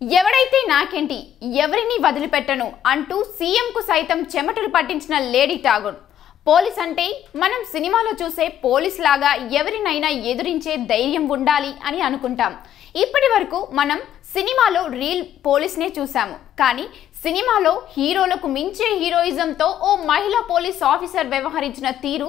ఎవడైతే నాకేంటి ఎవరిని వదిలిపెట్టను అంటూ సీఎంకు సైతం చెమటలు పట్టించిన లేడీ ఠాగూర్ పోలీస్ అంటే మనం సినిమాలో చూసే పోలీస్ లాగా ఎవరినైనా ఎదిరించే ధైర్యం ఉండాలి అని అనుకుంటాం. ఇప్పటి వరకు మనం సినిమాలో రీల్ పోలీస్నే చూసాము కానీ సినిమాలో హీరోలకు మించే హీరోయిజంతో ఓ మహిళా పోలీస్ ఆఫీసర్ వ్యవహరించిన తీరు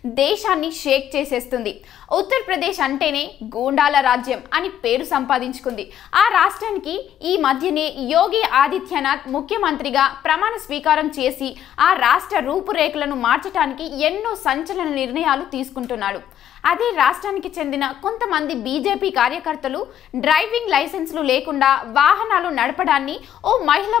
దేశాన్ని షేక్ చేసేస్తుంది. ఉత్తరప్రదేశ్ అంటేనే గూండాల రాజ్యం అని పేరు సంపాదించుకుంది. ఆ రాష్ట్రానికి ఈ మధ్యనే యోగి ఆదిత్యనాథ్ ముఖ్యమంత్రిగా ప్రమాణ స్వీకారం చేసి ఆ రాష్ట్ర రూపురేఖలను మార్చడానికి ఎన్నో సంచలన నిర్ణయాలు తీసుకుంటున్నాడు. అదే రాష్ట్రానికి చెందిన కొంతమంది బీజేపీ కార్యకర్తలు డ్రైవింగ్ లైసెన్సులు లేకుండా వాహనాలు నడపడాన్ని ఓ మహిళా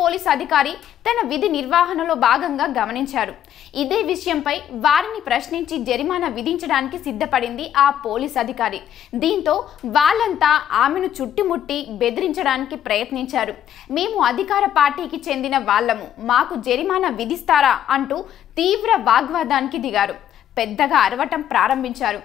పోలీస్ అధికారి తన విధి నిర్వహణలో భాగంగా గమనించారు. ఇదే విషయంపై వారిని ప్రశ్నించి జరిమానా విధించడానికి సిద్ధపడింది ఆ పోలీస్ అధికారి. దీంతో వాళ్ళంతా ఆమెను చుట్టుముట్టి బెదిరించడానికి ప్రయత్నించారు. మేము అధికార పార్టీకి చెందిన వాళ్ళము. మాకు జరిమానా విధిస్తారా అంటూ తీవ్ర వాగ్వాదానికి దిగారు. పెద్దగా అరవటం ప్రారంభించారు.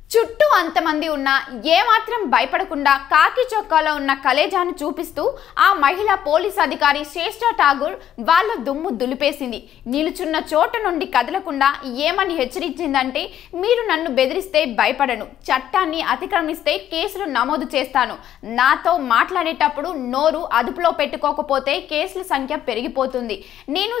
చుట్టూ అంతమంది ఉన్నా ఏమాత్రం భయపడకుండా కాకి చొక్కాలో ఉన్న కలేజాను చూపిస్తూ ఆ మహిళా పోలీస్ అధికారి శ్రేష్ఠ ఠాగూర్ వాళ్ళ దుమ్ము దులిపేసింది. నిలుచున్న చోట నుండి కదలకుండా ఏమని హెచ్చరించిందంటే మీరు నన్ను బెదిరిస్తే భయపడను. చట్టాన్ని అతిక్రమిస్తే కేసులు నమోదు చేస్తాను. నాతో మాట్లాడేటప్పుడు నోరు అదుపులో పెట్టుకోకపోతే కేసుల సంఖ్య పెరిగిపోతుంది. నేను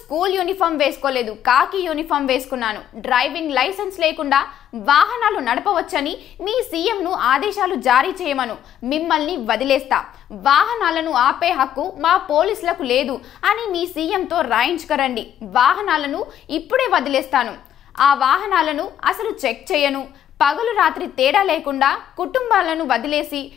స్కూల్ యూనిఫామ్ వేసుకోలేదు. కాకి యూనిఫామ్ వేసుకున్నాను. డ్రైవింగ్ లైసెన్స్ లేకుండా వాహనాలు నడపవచ్చని మీ సీఎంను ఆదేశాలు జారీ చేయమను. మిమ్మల్ని వదిలేస్తా. వాహనాలను ఆపే హక్కు మా పోలీసులకు లేదు అని మీ సీఎంతో రాయించుకరండి. వాహనాలను ఇప్పుడే వదిలేస్తాను. ఆ వాహనాలను అసలు చెక్ చేయను. పగలు రాత్రి తేడా లేకుండా కుటుంబాలను వదిలేసి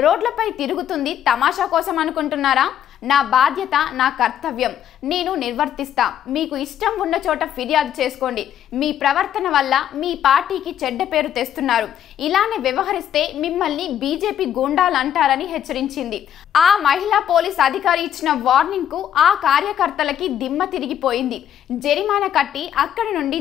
రోడ్లపై తిరుగుతుంది తమాషా కోసం అనుకుంటున్నారా? నా బాధ్యత నా కర్తవ్యం. నేను నిర్వర్తిస్తా. మీకు ఇష్టం ఉన్న చోట ఫిర్యాదు చేసుకోండి. మీ ప్రవర్తన వల్ల మీ పార్టీకి చెడ్డ పేరు తెస్తున్నారు. ఇలానే వ్యవహరిస్తే మిమ్మల్ని బీజేపీ గూండాలు అంటారని హెచ్చరించింది. ఆ మహిళా పోలీస్ అధికారి ఇచ్చిన వార్నింగ్కు ఆ కార్యకర్తలకి దిమ్మ తిరిగిపోయింది. జరిమానా కట్టి అక్కడి నుండి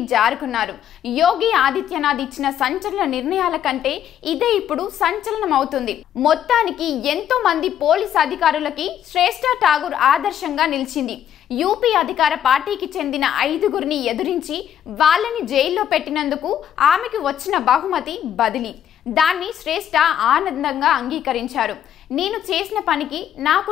జారుకున్నారు. యోగి ఆదిత్యనాథ్ ఇచ్చిన సంచలన నిర్ణయాల కంటే ఇదే ఇప్పుడు సంచలనం అవుతుంది మొత్తానికి ఎంతో మంది పోలీస్ అధికారులకి శ్రేష్ఠ ఠాగూర్ ఆదర్శంగా నిలిచింది. యూపీ అధికార పార్టీకి చెందిన ఐదుగురిని ఎదురించి వాళ్ళని జైల్లో పెట్టినందుకు ఆమెకు వచ్చిన బహుమతి బదిలీ. దాన్ని శ్రేష్ఠ ఆనందంగా అంగీకరించారు. నేను చేసిన పనికి నాకు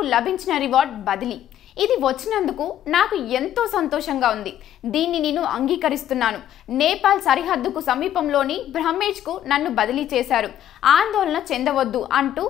లభించిన రివార్డ్ బదిలీ. ఇది వచ్చినందుకు నాకు ఎంతో సంతోషంగా ఉంది. దీన్ని నేను అంగీకరిస్తున్నాను. నేపాల్ సరిహద్దుకు సమీపంలోని బ్రహ్మేజ్కు నన్ను బదిలీ చేశారు. ఆందోళన చెందవద్దు అంటూ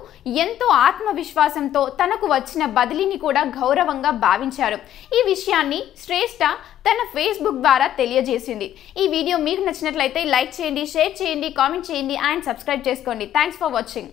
ఎంతో ఆత్మవిశ్వాసంతో తనకు వచ్చిన బదిలీని కూడా గౌరవంగా భావించారు. ఈ విషయాన్ని శ్రేష్ఠ తన ఫేస్బుక్ ద్వారా తెలియజేసింది. ఈ వీడియో మీకు నచ్చినట్లయితే లైక్ చేయండి షేర్ చేయండి కామెంట్ చేయండి అండ్ సబ్స్క్రైబ్ చేసుకోండి. Thanks for watching.